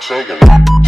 Shaking.